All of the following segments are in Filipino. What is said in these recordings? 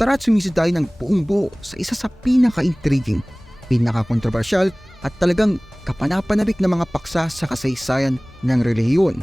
Tara't sumisid tayo ng buong buo sa isa sa pinaka-intriguing, pinaka-kontrobersyal at talagang kapanapanabik na mga paksa sa kasaysayan ng relihiyon.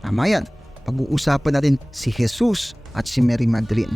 Tama yan, pag-uusapan natin si Jesus at si Mary Magdalene.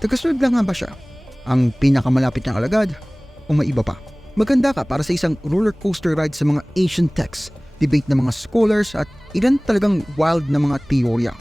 Tagasunod lang nga ba siya? Ang pinakamalapit niyang alagad o may iba pa? Maganda ka para sa isang roller coaster ride sa mga ancient texts, debate ng mga scholars at ilan talagang wild na mga teorya.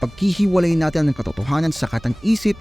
Pagkihiwalay natin ang katotohanan sa katang isip,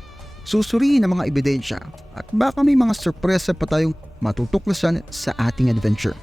susuriin ang mga ebidensya at baka may mga sorpresa pa tayong matutuklasan sa ating adventure.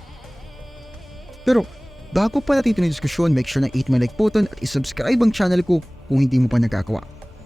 Pero bago pa natin ito ng diskusyon, make sure na 8 my like button at isubscribe ang channel ko kung hindi mo pa nagkakawa.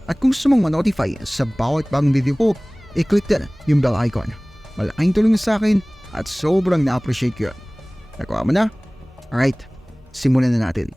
At kung gusto mong ma-notify sa bawat bagong video ko, i-click din yung bell icon. Malaking tulong sa akin at sobrang na-appreciate ko yun. Nagawa mo na? Alright, simulan na natin.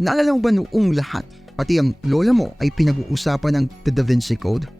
Naalala mo ba noong lahat, pati ang lola mo ay pinag-uusapan ng The Da Vinci Code?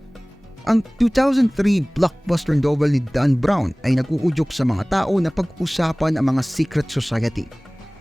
Ang 2003 blockbuster novel ni Dan Brown ay nag-uudyok sa mga tao na pag-usapan ang mga secret society,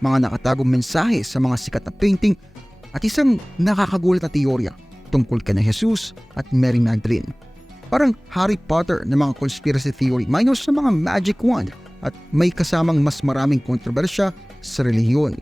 mga nakatagong mensahe sa mga sikat na painting at isang nakakagulat na teorya tungkol kay na Jesus at Mary Magdalene. Parang Harry Potter na mga conspiracy theory minus sa mga magic wand at may kasamang mas maraming kontrobersya sa relihiyon.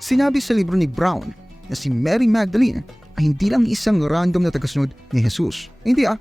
Sinabi sa libro ni Brown na si Mary Magdalene ay hindi lang isang random na tagasunod ni Jesus. Hindi ah.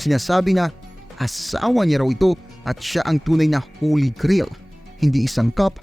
Sinasabi na asawa niya raw ito at siya ang tunay na Holy Grail. Hindi isang cup,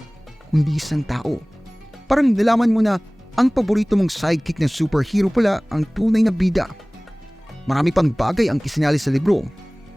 kundi isang tao. Parang nalaman mo na ang paborito mong sidekick na superhero pala ang tunay na bida. Marami pang bagay ang isinali sa libro.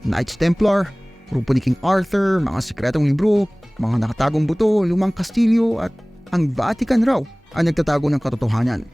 Knights Templar, grupo ni King Arthur, mga sikretong libro, mga nakatagong buto, lumang kastilyo at ang Vatican raw ang nagtatago ng katotohanan.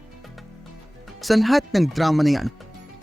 Sa lahat ng drama na yan,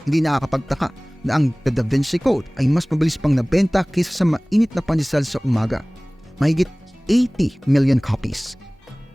hindi nakakapagtaka na ang The Da Vinci Code ay mas mabilis pang nabenta kaysa sa mainit na pandesal sa umaga. Mahigit 80 million copies.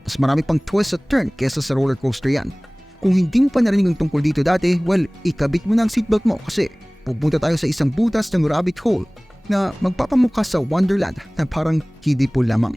Mas marami pang twist at turn kaysa sa roller coaster yan. Kung hindi mo pa narinig ang tungkol dito dati, well, ikabit mo na ang seatbelt mo kasi pupunta tayo sa isang butas ng rabbit hole na magpapamukha sa Wonderland na parang kiddie pool lamang.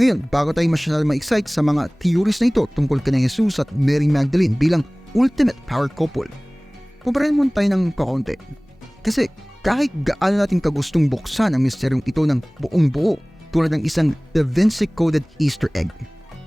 Ngayon, bago tayo masyadal ma-excite sa mga theories na ito tungkol kay Jesus at Mary Magdalene bilang ultimate power couple, kumparahin mo tayo ng kakonti. Kasi kahit gaano natin kagustong buksan ang misteryong ito ng buong buo tulad ng isang Da Vinci coded Easter egg,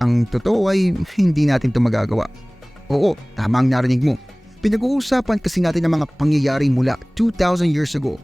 ang totoo ay hindi natin ito magagawa. Oo, tama ang narinig mo. Pinag-uusapan kasi natin ang mga pangyayari mula 2,000 years ago.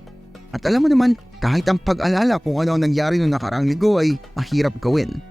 At alam mo naman, kahit ang pag-alala kung ano ang nangyari noong nakaraang linggo ay mahirap gawin.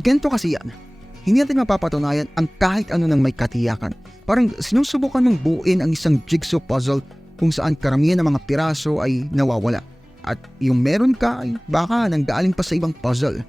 Ganito kasi yan. Hindi natin mapapatunayan ang kahit ano ng may katiyakan. Parang sinusubukan mong buuin ang isang jigsaw puzzle kung saan karamihan ng mga piraso ay nawawala. At yung meron ka ay baka nanggaling pa sa ibang puzzle.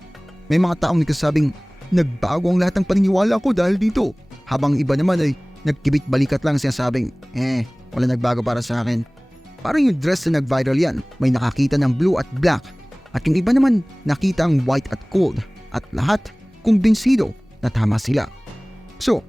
May mga taong nagsasabing, nagbago ang lahat ng paniniwala ko dahil dito. Habang iba naman ay nagkibit balikat lang sinasabing, eh, wala nagbago para sa akin. Parang yung dress na nag-viral yan, may nakakita ng blue at black. At yung iba naman nakita ang white at gold. At lahat kumbinsido na tama sila. So,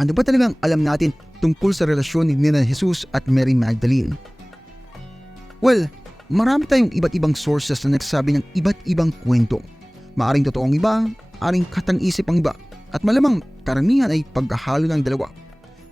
ano ba talagang alam natin tungkol sa relasyon ni Nina Jesus at Mary Magdalene? Well, marami tayong iba't ibang sources na nagsasabi ng iba't ibang kwento. Maaring totoong iba, aring katang-isip ang iba, at malamang karamihan ay pagkahalo ng dalawa.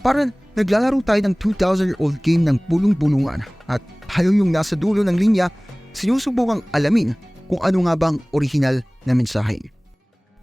Para naglalaro tayo ng 2,000-year-old game ng bulong-bulungan at tayo yung nasa dulo ng linya, sinusubukang alamin kung ano nga bang original na mensahe.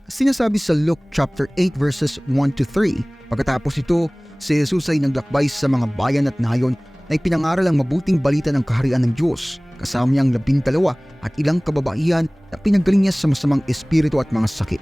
Sinasabi sa Luke chapter 8 verses 1 to 3, pagkatapos ito, si Jesus ay naglakbay sa mga bayan at nayon na ipinangaral ang mabuting balita ng kaharian ng Diyos, kasama niyang labintalawa at ilang kababaihan na pinagaling niya sa masamang espiritu at mga sakit.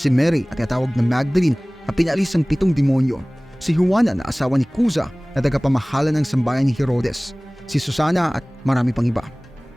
Si Mary at tinatawag na Magdalene na pinalis ang pitong demonyo. Si Juana na asawa ni Cuza na tagapamahala ng sambayan ni Herodes. Si Susana at marami pang iba.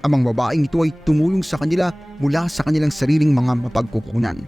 Ang mga babaeng ito ay tumulong sa kanila mula sa kanilang sariling mga mapagkukunan.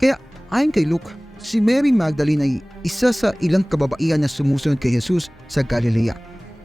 Kaya ayon kay Luke, si Mary Magdalene ay isa sa ilang kababaihan na sumusunod kay Jesus sa Galilea.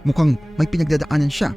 Mukhang may pinagdadaanan siya.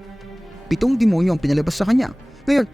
Pitong demonyo ang pinalabas sa kanya. Ngayon,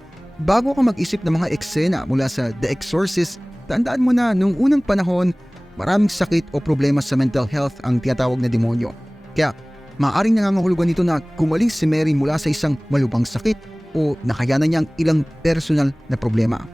bago ka mag-isip ng mga eksena mula sa The Exorcist, tandaan mo na noong unang panahon, maraming sakit o problema sa mental health ang tinatawag na demonyo. Kaya, maaaring nangangahulugan nito na gumaling si Mary mula sa isang malubang sakit o nakayanan niya ang ilang personal na problema.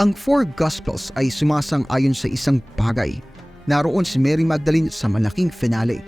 Ang four Gospels ay sumasang-ayon sa isang bagay. Naroon si Mary Magdalene sa malaking finale.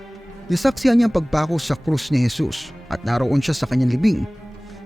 Nisaksihan niya ang pagpako sa krus ni Jesus at naroon siya sa kanyang libing.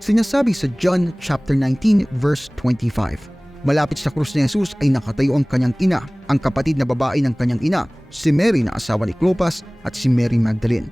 Sinasabi sa John chapter 19 verse 25. Malapit sa krus ni Jesus ay nakatayo ang kanyang ina, ang kapatid na babae ng kanyang ina, si Mary na asawa ni Clopas at si Mary Magdalene.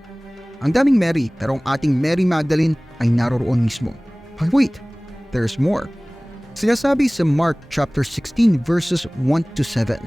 Ang daming Mary pero ang ating Mary Magdalene ay naroroon mismo. But wait, there's more. Sinasabi sa Mark chapter 16 verses 1 to 7.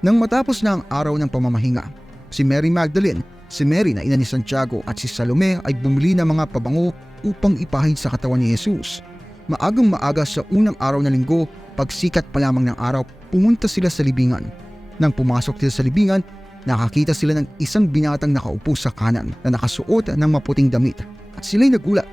Nang matapos na ang araw ng pamamahinga, si Mary Magdalene, si Mary na ina ni Santiago at si Salome ay bumili ng mga pabango upang ipahid sa katawan ni Jesus. Maagang maaga sa unang araw ng linggo, pagsikat pa lamang ng araw, pumunta sila sa libingan. Nang pumasok sila sa libingan, nakakita sila ng isang binatang nakaupo sa kanan na nakasuot ng maputing damit at sila'y nagulat.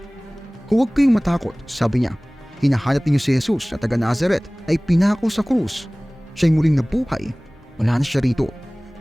Huwag kayong matakot, sabi niya. Hinahanap ninyo si Jesus na taga Nazareth ay pinako sa krus. Siya'y muling nabuhay. Wala na siya rito.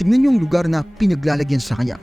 Tignan niyo ang lugar na pinaglalagyan sa kanya.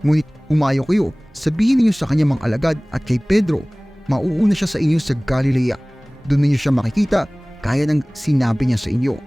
Ngunit umayo kayo, sabihin niyo sa kanya mga alagad at kay Pedro, mauuna siya sa inyo sa Galilea. Doon ninyo siya makikita kaya ng sinabi niya sa inyo.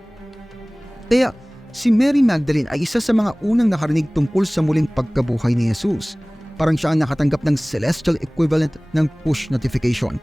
Kaya si Mary Magdalene ay isa sa mga unang nakarinig tungkol sa muling pagkabuhay ni Jesus. Parang siya ang nakatanggap ng celestial equivalent ng push notification.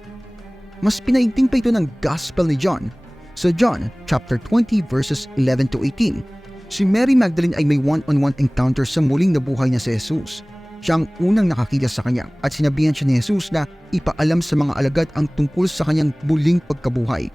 Mas pinaigting pa ito ng Gospel ni John. Sa John chapter 20 verses 11 to 18, si Mary Magdalene ay may one-on-one encounter sa muling nabuhay na si Jesus. Siya ang unang nakakita sa kanya at sinabihan siya ni Jesus na ipaalam sa mga alagad ang tungkol sa kanyang muling pagkabuhay.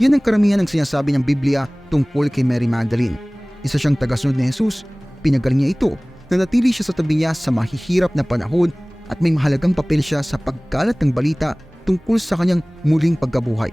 Yan ang karamihan ng sinasabi ng Biblia tungkol kay Mary Magdalene. Isa siyang tagasunod ni Jesus, pinagaling niya ito, nanatili siya sa tabi niya sa mahihirap na panahon at may mahalagang papel siya sa pagkalat ng balita tungkol sa kanyang muling pagkabuhay.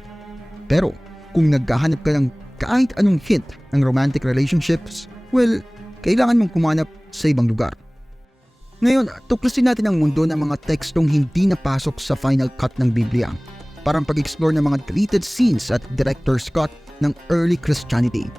Pero kung naghahanap ka ng kahit anong hint ng romantic relationships, well, kailangan mong kumanap sa ibang lugar. Ngayon, tuklasin natin ang mundo ng mga tekstong hindi napasok sa final cut ng Biblia. Parang pag-explore ng mga deleted scenes at director's cut ng early Christianity.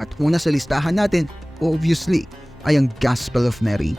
At una sa listahan natin, obviously, ay ang Gospel of Mary.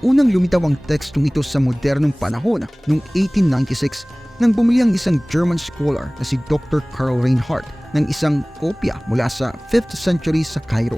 Unang lumitaw ang tekstong ito sa modernong panahon noong 1896 nang bumili ang isang German scholar na si Dr. Karl Reinhardt ng isang kopya mula sa 5th century sa Cairo.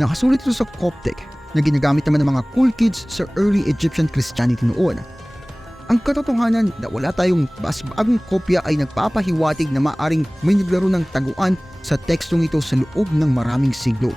Nakasulit ito sa Coptic na ginagamit naman ng mga cool kids sa early Egyptian Christianity noon. Ang katotohanan na wala tayong mas bagong kopya ay nagpapahiwatig na maaring may naglaro ng taguan sa tekstong ito sa loob ng maraming siglo.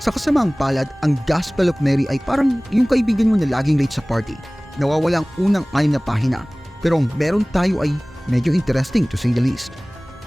Sa kasamaang palad, ang Gospel of Mary ay parang yung kaibigan mo na laging late sa party. Nawawala ang unang anim na pahina. Pero ang meron tayo ay medyo interesting to say the least.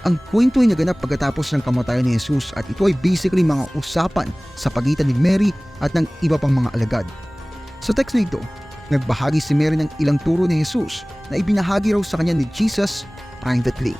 Ang kwento ay naganap pagkatapos ng kamatayan ni Jesus at ito ay basically mga usapan sa pagitan ni Mary at ng iba pang mga alagad. Sa text na ito, nagbahagi si Mary ng ilang turo ni Jesus na ibinahagi raw sa kanya ni Jesus privately.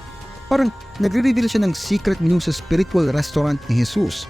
Parang nagre-reveal siya ng secret menu sa spiritual restaurant ni Jesus.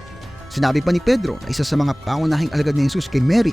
Sinabi pa ni Pedro na isa sa mga pangunahing alagad ni Jesus kay Mary,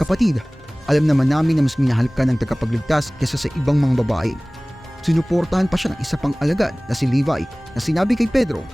Kapatid, alam naman namin na mas minahal ka ng tagapagligtas kaysa sa ibang mga babae. Sinuportahan pa siya ng isa pang alagad na si Levi na sinabi kay Pedro,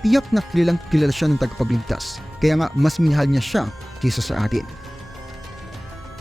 tiyak na kilalang kilala siya ng tagapagligtas kaya nga mas minahal niya siya kaysa sa atin.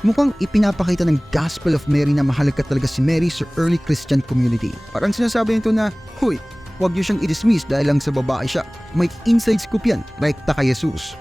Mukhang ipinapakita ng Gospel of Mary na mahalaga talaga si Mary sa early Christian community. Parang sinasabi nito na, Huy, huwag niyo siyang i-dismiss dahil lang sa babae siya. May inside scoop yan, rekta kay Jesus.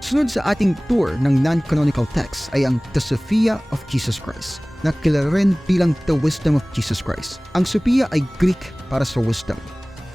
Sunod sa ating tour ng non-canonical text ay ang The Sophia of Jesus Christ na kilala rin bilang The Wisdom of Jesus Christ. Ang Sophia ay Greek para sa wisdom.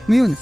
Ngayon,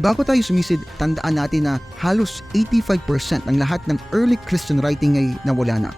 bago tayo sumisid, tandaan natin na halos 85% ng lahat ng early Christian writing ay nawala na.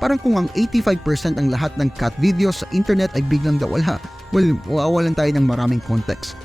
Parang kung ang 85% ng lahat ng cat videos sa internet ay biglang nawala, well, mawawalan tayo ng maraming context.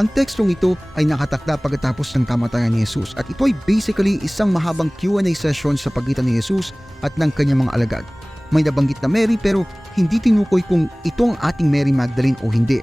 Ang tekstong ito ay nakatakda pagkatapos ng kamatayan ni Jesus at ito ay basically isang mahabang Q&A session sa pagitan ni Jesus at ng kanyang mga alagad. May nabanggit na Mary pero hindi tinukoy kung ito ang ating Mary Magdalene o hindi.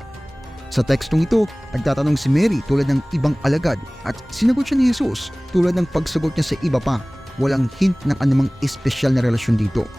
Sa tekstong ito, nagtatanong si Mary tulad ng ibang alagad at sinagot siya ni Jesus tulad ng pagsagot niya sa iba pa. Walang hint ng anumang espesyal na relasyon dito.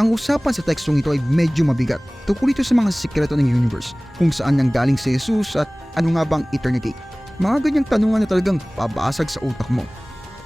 Ang usapan sa tekstong ito ay medyo mabigat. Tungkol ito sa mga sikreto ng universe, kung saan nanggaling si Jesus at ano nga bang eternity. Mga ganyang tanungan na talagang pabasag sa utak mo.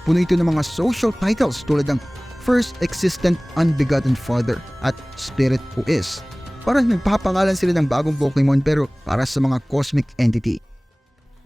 Puno ito ng mga social titles tulad ng First Existent Unbegotten Father at Spirit Who Is. Parang nagpapangalan sila ng bagong Pokemon pero para sa mga cosmic entity.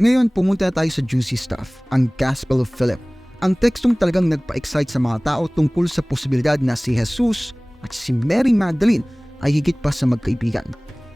Ngayon, pumunta tayo sa juicy stuff, ang Gospel of Philip. Ang tekstong talagang nagpa-excite sa mga tao tungkol sa posibilidad na si Jesus at si Mary Magdalene ay higit pa sa magkaibigan.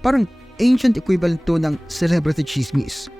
Parang ancient equivalent to ng celebrity chismis.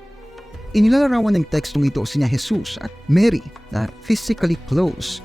Inilalarawan ng tekstong ito sina Jesus at Mary na physically close.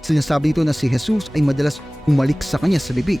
Sinasabi ito na si Jesus ay madalas umalik sa kanya sa bibig.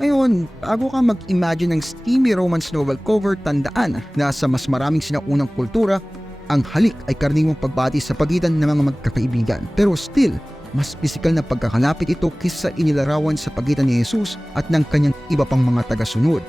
Ngayon, bago ka mag-imagine ng steamy romance novel cover, tandaan na sa mas maraming sinaunang kultura, ang halik ay karaniwang pagbati sa pagitan ng mga magkakaibigan. Pero still, mas pisikal na pagkakalapit ito kisa inilarawan sa pagitan ni Jesus at ng kanyang iba pang mga tagasunod.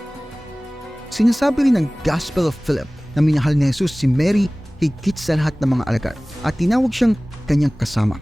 Sinasabi rin ng Gospel of Philip na minahal ni Jesus si Mary higit sa lahat ng mga alagad at tinawag siyang kanyang kasama.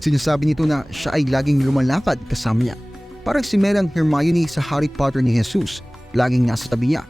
Sinasabi nito na siya ay laging lumalakad kasama niya. Parang si Mary ang Hermione sa Harry Potter ni Jesus, laging nasa tabi niya.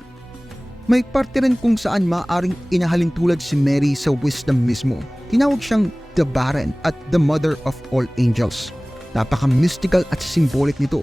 May parte rin kung saan maaring inahalin tulad si Mary sa wisdom mismo. Tinawag siyang the Barren at the Mother of all Angels. Napaka-mystical at symbolic nito.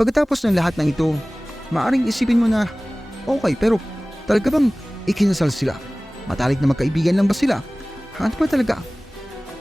Pagkatapos ng lahat ng ito, maaring isipin mo na, okay pero talaga bang ikinasal sila? Matalik na magkaibigan lang ba sila? Ano ba talaga?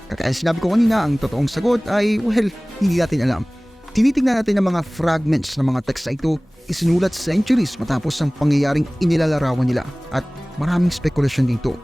Kaya sinabi ko kanina, ang totoong sagot ay, well, hindi natin alam. Tinitingnan natin ang mga fragments ng mga tekst na ito isinulat centuries matapos ang pangyayaring inilalarawan nila at maraming spekulasyon dito.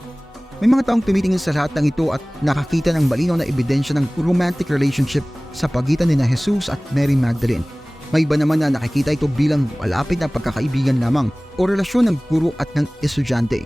May mga taong tumitingin sa lahat ng ito at nakakita ng malinaw na ebidensya ng romantic relationship sa pagitan ni na Jesus at Mary Magdalene. May iba naman na nakikita ito bilang malapit na pagkakaibigan lamang o relasyon ng guro at ng estudyante.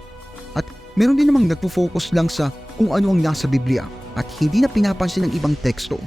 At meron din namang nagpo-focus lang sa kung ano ang nasa Biblia at hindi na pinapansin ng ibang teksto.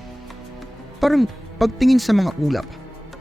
Parang pagtingin sa mga ulap,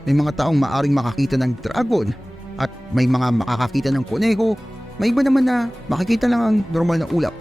may mga taong maaring makakita ng dragon at may mga makakakita ng kuneho, may iba naman na makikita lang ang normal na ulap.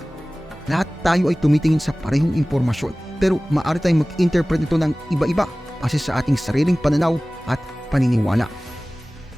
Tayo ay tumitingin sa parehong impormasyon pero maaari tayong mag-interpret ito ng iba-iba base sa ating sariling pananaw at paniniwala.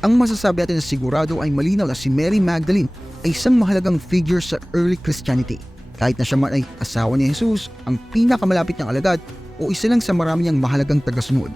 Ang masasabi natin na sigurado ay malinaw na si Mary Magdalene ay isang mahalagang figure sa early Christianity. Kahit na siya man ay asawa ni Jesus, ang pinakamalapit niyang alagad o isa lang sa marami niyang mahalagang tagasunod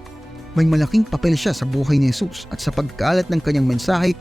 may malaking papel siya sa buhay ni Jesus at sa pagkalat ng kanyang mensahe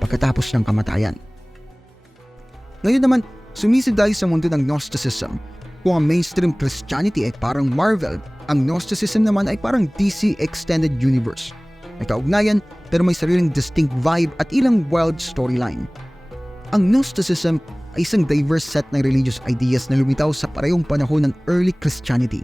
pagkatapos ng kamatayan. Ngayon naman, sumisid tayo sa mundo ng Gnosticism. Kung ang mainstream Christianity ay parang Marvel, ang Gnosticism naman ay parang DC Extended Universe. May kaugnayan pero may sariling distinct vibe at ilang wild storyline. Ang Gnosticism ay isang diverse set ng religious ideas na lumitaw sa parehong panahon ng early Christianity.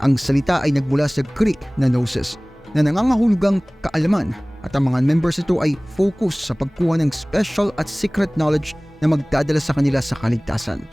Ang salita ay nagmula sa Greek na gnosis na nangangahulugang kaalaman at ang mga members nito ay focus sa pagkuha ng special at secret knowledge na magdadala sa kanila sa kaligtasan.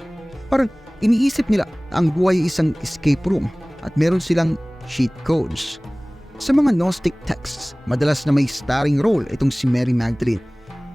Parang iniisip nila na ang buhay ay isang escape room at meron silang cheat codes. Sa mga Gnostic texts, madalas na may starring role itong si Mary Magdalene.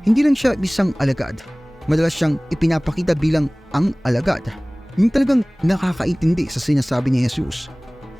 Hindi lang siya isang alagad, madalas siyang ipinapakita bilang ang alagad. Yung talagang nakakaintindi sa sinasabi ni Jesus.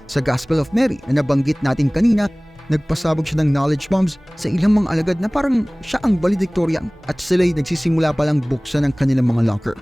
Sa Gospel of Mary na nabanggit natin kanina, nagpasabog siya ng knowledge bombs sa ilang mga alagad na parang siya ang valedictorian at sila'y nagsisimula palang buksan ng kanilang mga locker.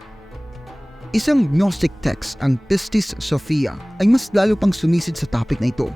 Isang Gnostic text, ang Pistis Sophia, ay mas lalo pang sumisid sa topic na ito.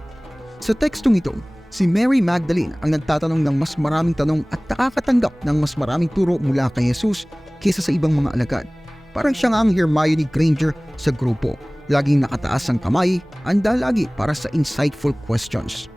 Sa tekstong ito, si Mary Magdalene ang nagtatanong ng mas maraming tanong at nakakatanggap ng mas maraming turo mula kay Jesus kaysa sa ibang mga alagad. Parang siya nga ang Hermione Granger sa grupo. Laging nakataas ang kamay, anda lagi para sa insightful questions.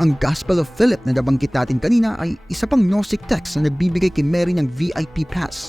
Ang Gospel of Philip na nabanggit natin kanina ay isa pang Gnostic text na nagbibigay kay Mary ng VIP pass.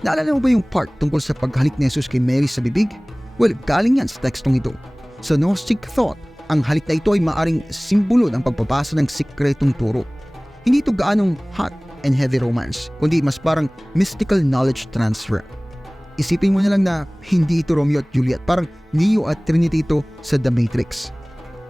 Naalala mo ba yung part tungkol sa paghalik ni Jesus kay Mary sa bibig? Well, galing yan sa tekstong ito. Sa Gnostic thought, ang halik na ito ay maaring simbolo ng pagpapasa ng sikretong turo. Hindi ito gaanong hot and heavy romance, kundi mas parang mystical knowledge transfer. Isipin mo na lang na hindi ito Romeo at Juliet, parang Neo at Trinity ito sa The Matrix.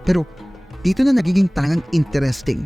Pero dito na nagiging talagang interesting.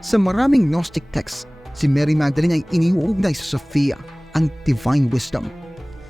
Sa maraming Gnostic texts, si Mary Magdalene ay iniuugnay sa Sophia, ang divine wisdom.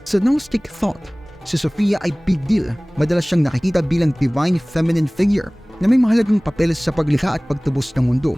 Sa Gnostic thought, si Sophia ay big deal. Madalas siyang nakikita bilang divine feminine figure na may mahalagang papel sa paglikha at pagtubos ng mundo.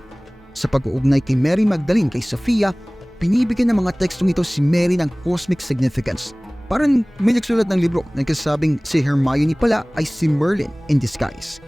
Sa pag-uugnay kay Mary Magdalene kay Sophia, pinibigyan ng mga tekstong ito si Mary ng cosmic significance. Parang may nagsulat ng libro na kasabing si Hermione pala ay si Merlin in disguise.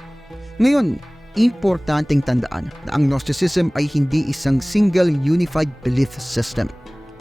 Ngayon, importanteng tandaan na ang Gnosticism ay hindi isang single unified belief system.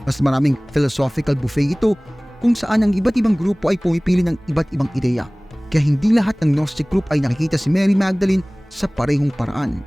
Mas maraming philosophical buffet ito kung saan ang iba't ibang grupo ay pumipili ng iba't ibang ideya. kaya hindi lahat ng Gnostic group ay nakikita si Mary Magdalene sa parehong paraan.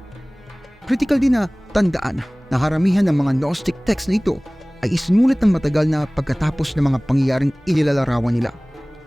Critical din na tandaan na karamihan ng mga Gnostic text na ito ay isinulat ng matagal na pagkatapos ng mga pangyayaring inilalarawan nila.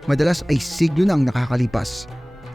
Madalas ay siglo na ang nakakalipas.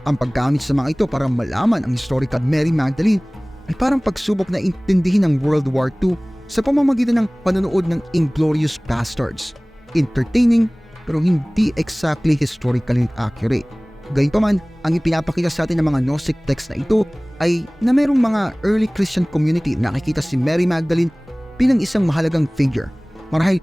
Ang paggamit sa mga ito para malaman ang historical Mary Magdalene ay parang pagsubok na intindihin ng World War II sa pamamagitan ng panonood ng Inglorious Bastards. Entertaining pero hindi exactly historically accurate. Gayunpaman, ang ipinapakita sa atin ng mga Gnostic text na ito ay na mayroong mga early Christian community na nakikita si Mary Magdalene bilang isang mahalagang figure. Marahil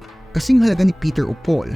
kasing halaga ni Peter o Paul.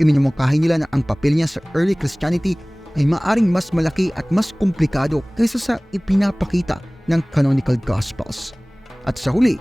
Iminumungkahi nila na ang papel niya sa early Christianity ay maaring mas malaki at mas komplikado kaysa sa ipinapakita ng canonical gospels. At sa huli,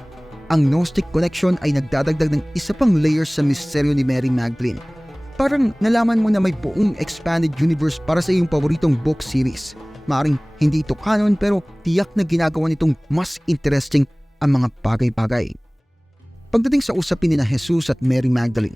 ang Gnostic connection ay nagdadagdag ng isa pang layer sa misteryo ni Mary Magdalene. Parang nalaman mo na may buong expanded universe para sa iyong paboritong book series. Maaring hindi ito canon pero tiyak na ginagawa nitong mas interesting ang mga bagay-bagay. Pagdating sa usapin ni na Jesus at Mary Magdalene,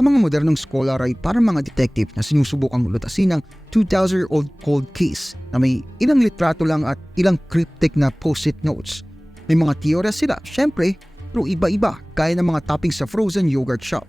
ang mga modernong scholar ay parang mga detective na sinusubukang lutasin ng 2,000-year-old cold case na may ilang litrato lang at ilang cryptic na post-it notes. May mga teorya sila, syempre, pero iba-iba gaya ng mga toppings sa frozen yogurt shop.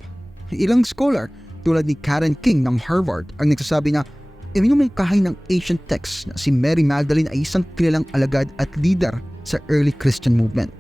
Ilang scholar tulad ni Karen King ng Harvard ang nagsasabi na iminumungkahay ng ancient texts na si Mary Magdalene ay isang kilalang alagad at leader sa early Christian movement.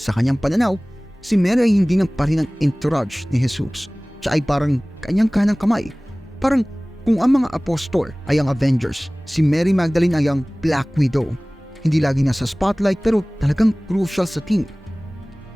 Sa kanyang pananaw, si Mary ay hindi ng pari ng entourage ni Jesus. Siya ay parang kanyang kanang kamay. Parang kung ang mga apostol ay ang Avengers, si Mary Magdalene ay ang Black Widow. Hindi lagi nasa spotlight pero talagang crucial sa team.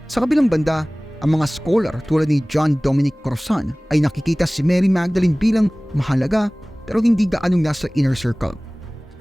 Sa kabilang banda, ang mga scholar tulad ni John Dominic Crozan ay nakikita si Mary Magdalene bilang mahalaga pero hindi gaanong nasa inner circle.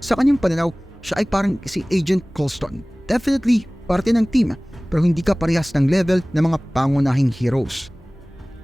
Sa kanyang pananaw, siya ay parang si Agent Colston. Definitely parte ng team pero hindi ka parehas ng level ng mga pangunahing heroes.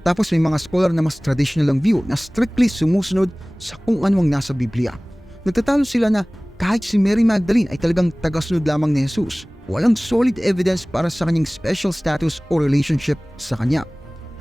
Tapos may mga scholar na mas traditional ang view na strictly sumusunod sa kung ano ang nasa Biblia. Nagtatalo sila na kahit si Mary Magdalene ay talagang tagasunod lamang ni Jesus, walang solid evidence para sa kanyang special status o relationship sa kanya.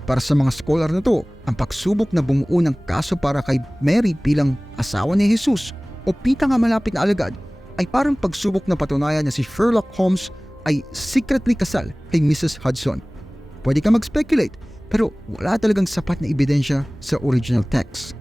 Para sa mga scholar na to, ang pagsubok na bumuo ng kaso para kay Mary bilang asawa ni Jesus o pinakamalapit na alagad ay parang pagsubok na patunayan na si Sherlock Holmes ay secretly kasal kay Mrs. Hudson. Pwede ka mag-speculate pero wala talagang sapat na ebidensya sa original text.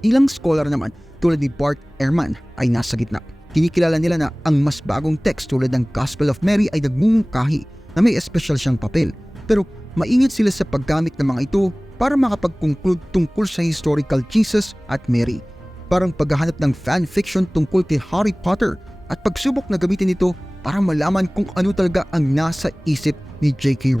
Ilang scholar naman tulad ni Bart Ehrman ay nasa gitna. Kinikilala nila na ang mas bagong text tulad ng Gospel of Mary ay nagmumungkahi na may espesyal siyang papel. Pero maingat sila sa paggamit ng mga ito para makapag-conclude tungkol sa historical Jesus at Mary. Parang paghahanap ng fan fiction tungkol kay Harry Potter at pagsubok na gamitin ito para malaman kung ano talaga ang nasa isip ni J.K.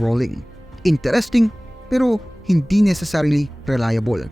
Rowling. Interesting pero hindi necessarily reliable.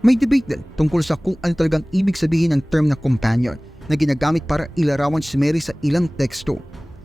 May debate din tungkol sa kung ano talagang ibig sabihin ng term na companion na ginagamit para ilarawan si Mary sa ilang teksto.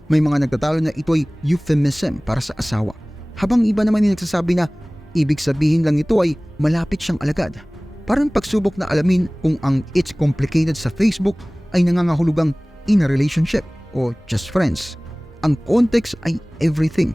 May mga nagtatalo na ito ay euphemism para sa asawa. Habang iba naman yung nagsasabi na ibig sabihin lang ito ay malapit siyang alagad. Parang pagsubok na alamin kung ang it's complicated sa Facebook ay nangangahulugang in a relationship o just friends. Ang context ay everything.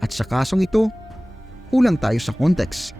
At sa kasong ito, kulang tayo sa context.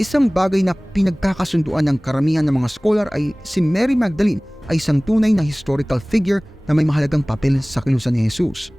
Isang bagay na pinagkakasunduan ng karamihan ng mga scholar ay si Mary Magdalene ay isang tunay na historical figure na may mahalagang papel sa kilusan ni Jesus.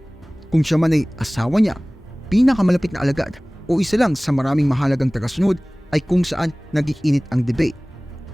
Kung siya man ay asawa niya, pinakamalapit na alagad o isa lang sa maraming mahalagang tagasunod ay kung saan nagiinit ang debate.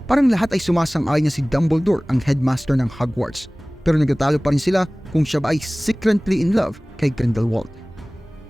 Parang lahat ay sumasang-ayon na si Dumbledore ang headmaster ng Hogwarts pero nagtatalo pa rin sila kung siya ba ay secretly in love kay Grindelwald.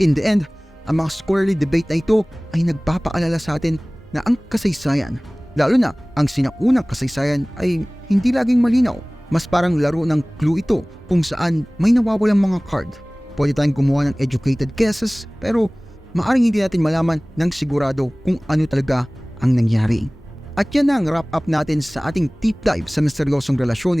In the end, ang mga scholarly debate na ito ay nagpapaalala sa atin na ang kasaysayan, lalo na ang sinaunang kasaysayan ay hindi laging malinaw. Mas parang laro ng clue ito kung saan may nawawalang mga card. Pwede tayong gumawa ng educated guesses pero maaring hindi natin malaman ng sigurado kung ano talaga ang nangyari. At yan na ang wrap up natin sa ating deep dive sa misteryosong relasyon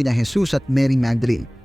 ni na Jesus at Mary Magdalene.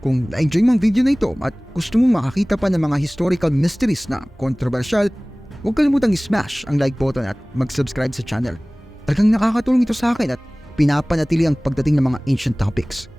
Kung na-enjoy mo ang video na ito at gusto mong makakita pa ng mga historical mysteries na controversial, huwag kalimutang i-smash ang like button at mag-subscribe sa channel. Talagang nakakatulong ito sa akin at pinapanatili ang pagdating ng mga ancient topics.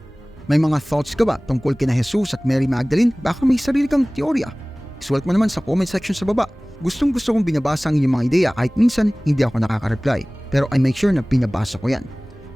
May mga thoughts ka ba tungkol kina Jesus at Mary Magdalene? Baka may sarili kang teorya. Isulat mo naman sa comment section sa baba. Gustong gusto kong binabasa ang inyong mga ideya kahit minsan hindi ako nakaka-reply. Pero I make sure na pinabasa ko yan.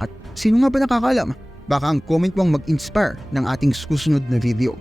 At sino nga ba nakakaalam? Baka ang comment mo ang mag-inspire ng ating susunod na video.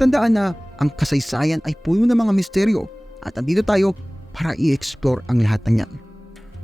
Tandaan na ang kasaysayan ay puno ng mga misteryo at andito tayo para i-explore ang lahat ng yan.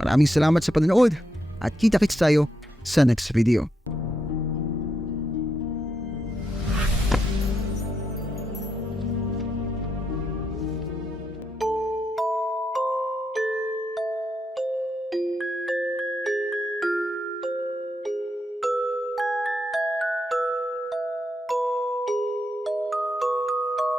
Maraming salamat sa panonood at kita-kits tayo sa next video.